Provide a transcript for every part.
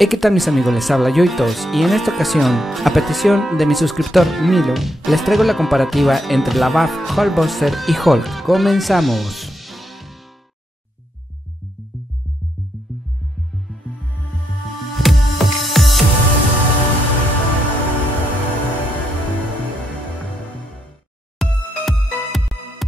Hey, ¿qué tal mis amigos? Les habla Yoitos y en esta ocasión, a petición de mi suscriptor Milo, les traigo la comparativa entre la BAF Hulkbuster y Hulk. ¡Comenzamos!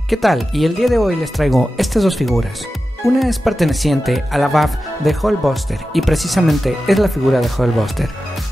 ¿Qué tal? Y el día de hoy les traigo estas dos figuras. Una es perteneciente a la BAF de Hulkbuster y precisamente es la figura de Hulkbuster.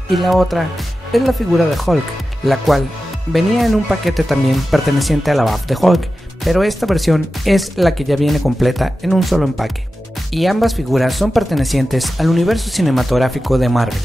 Y la otra es la figura de Hulk, la cual venía en un paquete también perteneciente a la BAF de Hulk, pero esta versión es la que ya viene completa en un solo empaque. Y ambas figuras son pertenecientes al universo cinematográfico de Marvel.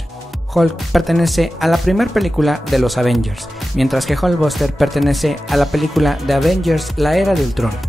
Hulk pertenece a la primera película de los Avengers, mientras que Hulkbuster pertenece a la película de Avengers La Era del Trono.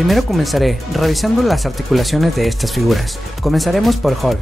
Primero comenzaré revisando las articulaciones de estas figuras. Comenzaremos por Hulk.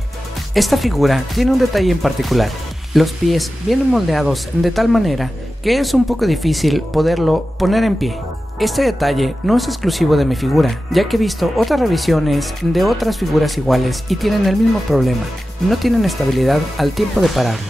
Esta figura tiene un detalle en particular. Los pies vienen moldeados de tal manera que es un poco difícil poderlo poner en pie. Este detalle no es exclusivo de mi figura, ya que he visto otras revisiones de otras figuras iguales y tienen el mismo problema, no tienen estabilidad al tiempo de pararlo,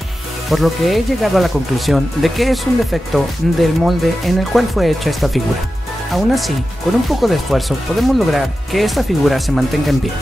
por lo que he llegado a la conclusión de que es un defecto del molde en el cual fue hecha esta figura. Aún así, con un poco de esfuerzo podemos lograr que esta figura se mantenga en pie.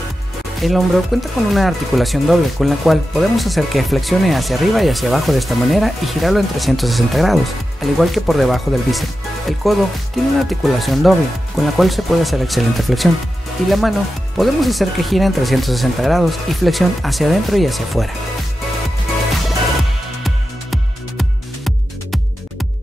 El hombro cuenta con una articulación doble con la cual podemos hacer que flexione hacia arriba y hacia abajo de esta manera y girarlo en 360 grados, al igual que por debajo del bíceps. El codo tiene una articulación doble con la cual se puede hacer excelente flexión. Y la mano podemos hacer que gira en 360 grados y flexión hacia adentro y hacia afuera.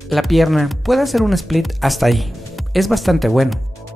La pierna puede hacer un split hasta ahí, es bastante bueno.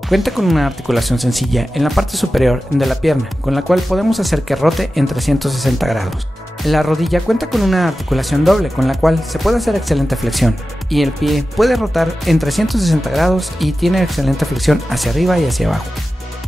Cuenta con una articulación sencilla en la parte superior de la pierna, con la cual podemos hacer que rote en 360 grados. La rodilla cuenta con una articulación doble, con la cual se puede hacer excelente flexión. Y el pie puede rotar en 360 grados y tiene excelente flexión hacia arriba y hacia abajo.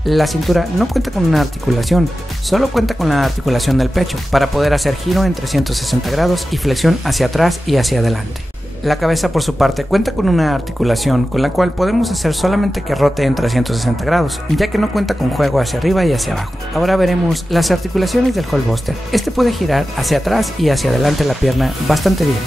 La cintura no cuenta con una articulación, solo cuenta con la articulación del pecho para poder hacer giro en 360 grados y flexión hacia atrás y hacia adelante. La cabeza por su parte cuenta con una articulación con la cual podemos hacer solamente que rote en 360 grados, ya que no cuenta con juego hacia arriba y hacia abajo. Ahora veremos las articulaciones del Hulkbuster. Este puede girar hacia atrás y hacia adelante la pierna bastante bien.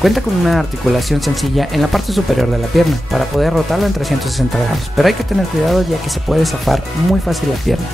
Cuenta con una articulación sencilla en la parte superior de la pierna para poder rotarlo en 360 grados, pero hay que tener cuidado ya que se puede zafar muy fácil la pierna.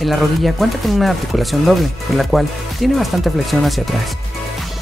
En la rodilla cuenta con una articulación doble, con la cual tiene bastante flexión hacia atrás.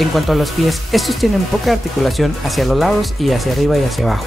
En cuanto a los pies, estos tienen poca articulación hacia los lados y hacia arriba y hacia abajo,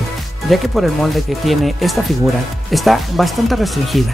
ya que por el molde que tiene esta figura está bastante restringida.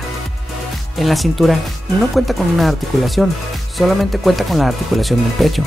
En la cintura no cuenta con una articulación, solamente cuenta con la articulación del pecho.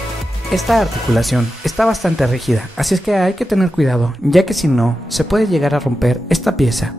Esta articulación está bastante rígida, así es que hay que tener cuidado, ya que si no, se puede llegar a romper esta pieza.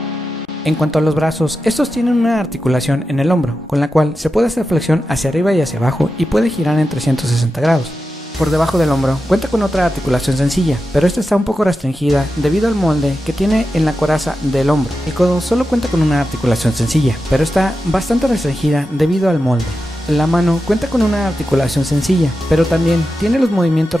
En cuanto a los brazos, estos tienen una articulación en el hombro, con la cual se puede hacer flexión hacia arriba y hacia abajo y puede girar en 360 grados. Por debajo del hombro cuenta con otra articulación sencilla, pero esta está un poco restringida debido al molde que tiene en la coraza del hombro. El codo solo cuenta con una articulación sencilla, pero está bastante restringida debido al molde. La mano cuenta con una articulación sencilla, pero también tiene los movimientos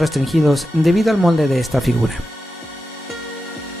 restringidos debido al molde de esta figura.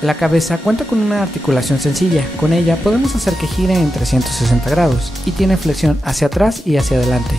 La cabeza cuenta con una articulación sencilla, con ella podemos hacer que gire en 360 grados y tiene flexión hacia atrás y hacia adelante.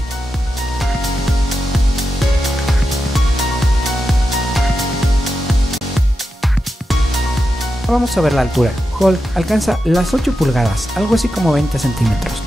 Vamos a ver la altura. Hulk alcanza las 8 pulgadas, algo así como 20 centímetros.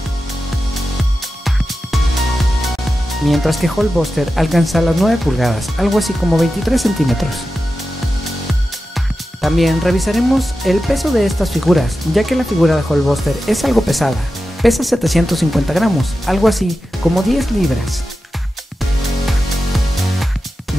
Mientras que Hulkbuster alcanza las 9 pulgadas, algo así como 23 centímetros. También revisaremos el peso de estas figuras, ya que la figura de Hulkbuster es algo pesada. Pesa 750 gramos, algo así como 10 libras.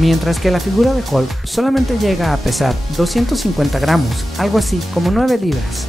Mientras que la figura de Hulk solamente llega a pesar 250 gramos, algo así como 9 libras.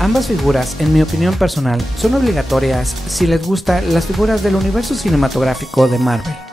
Ambas figuras, en mi opinión personal, son obligatorias si les gustan las figuras del universo cinematográfico de Marvel.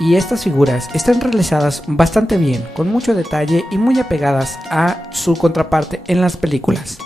Y estas figuras están realizadas bastante bien, con mucho detalle y muy apegadas a su contraparte en las películas.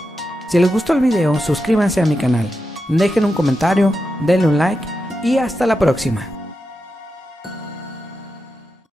Si les gustó el video, suscríbanse a mi canal, dejen un comentario, denle un like y hasta la próxima.